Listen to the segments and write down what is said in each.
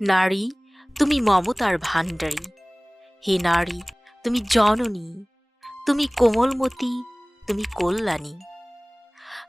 নারী, তুমি মমতার ভাণ্ডারী। হে নারী, তুমি জননী, তুমি কোমলমতি, তুমি কল্যাণী।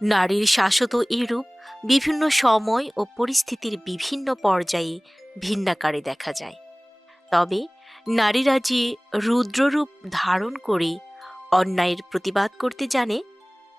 নারীর শাশ্বত এরূপ বিভিন্ন সময় ও পরিস্থিতির বিভিন্ন পর্যায়ে ভিন্নাকারে দেখা যায়। তবে নারীরা যে রুদ্ররূপ ধারণ করে অন্যায়ের প্রতিবাদ করতে জানে,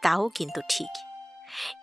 তাও কিন্তু ঠিক।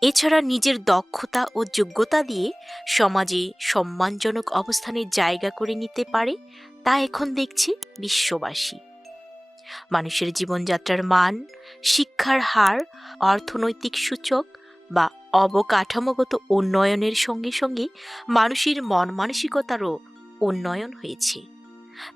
এছাড়া নিজের দক্ষতা ও যোগ্যতা দিয়ে সমাজে সম্মানজনক অবস্থানে জায়গা করে নিতে পারে, তা এখন দেখছে বিশ্ববাসী। মানুষের জীবনযাত্রার মান, শিক্ষার হার, অর্থনৈতিক সূচক বা অবকাঠামোগত উন্নয়নের সঙ্গে সঙ্গে মানুষের মন মানসিকতারও উন্নয়ন হয়েছে।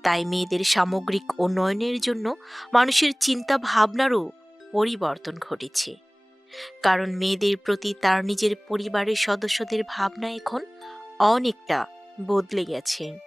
তাই মেয়েদের সামগ্রিক উন্নয়নের জন্য মানুষের চিন্তা ভাবনারও পরিবর্তন ঘটেছে। কারণ মেয়েদের প্রতি তার নিজের পরিবারের সদস্যদের ভাবনা এখন অনেকটা বদলে গেছে।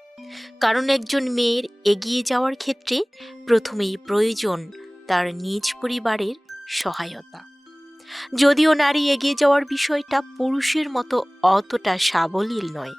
কারণ একজন মেয়ের এগিয়ে যাওয়ার ক্ষেত্রে প্রথমেই প্রয়োজন তার নিজ পরিবারের সহায়তা। যদিও নারী এগিয়ে যাওয়ার বিষয়টা পুরুষের মতো অতটা সাবলীল নয়।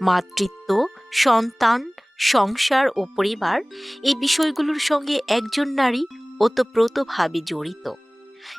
মাতৃত্ব, সন্তান, সংসার ও পরিবার এই বিষয়গুলোর সঙ্গে একজন নারী ওতপ্রোতভাবে জড়িত।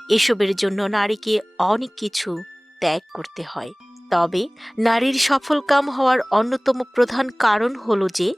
এসবের জন্য নারীকে অনেক কিছু ত্যাগ করতে হয়। তবে নারীর সফলকাম হওয়ার অন্যতম প্রধান কারণ হল যে,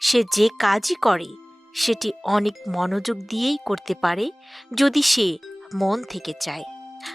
সে যে কাজই করে, সেটি অনেক মনোযোগ দিয়েই করতে পারে যদি সে মন থেকে চায়।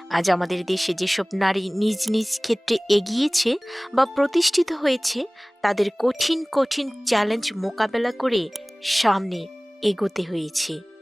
আজ আমাদের দেশে যেসব নারী নিজ নিজ ক্ষেত্রে এগিয়েছে বা প্রতিষ্ঠিত হয়েছে, তাদের কঠিন কঠিন চ্যালেঞ্জ মোকাবেলা করে সামনে এগোতে হয়েছে।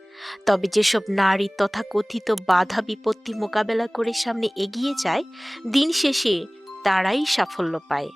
তবে যেসব নারী তথা কথিত বাধা বিপত্তি মোকাবেলা করে সামনে এগিয়ে যায়, দিন শেষে তারাই সাফল্য পায়।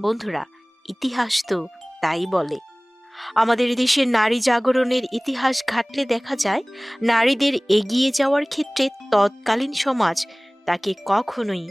বন্ধুরা, ইতিহাস তো তাই বলে। আমাদের দেশের নারী জাগরণের ইতিহাস ঘাটলে দেখা যায়, নারীদের এগিয়ে যাওয়ার ক্ষেত্রে তৎকালীন সমাজ তাকে কখনোই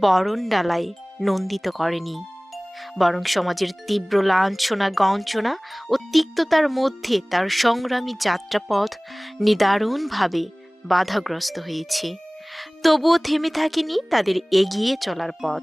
বরণ ডালায় নন্দিত করেনি। বরং সমাজের তীব্র লাঞ্ছনা গঞ্চনা ও তিক্ততার মধ্যে তার সংগ্রামী যাত্রাপথ নিদারুণভাবে বাধাগ্রস্ত হয়েছে। তবুও থেমে থাকেনি তাদের এগিয়ে চলার পথ।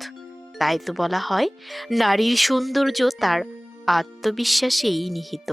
তাই তো বলা হয়, নারীর সৌন্দর্য তার আত্মবিশ্বাসেই নিহিত।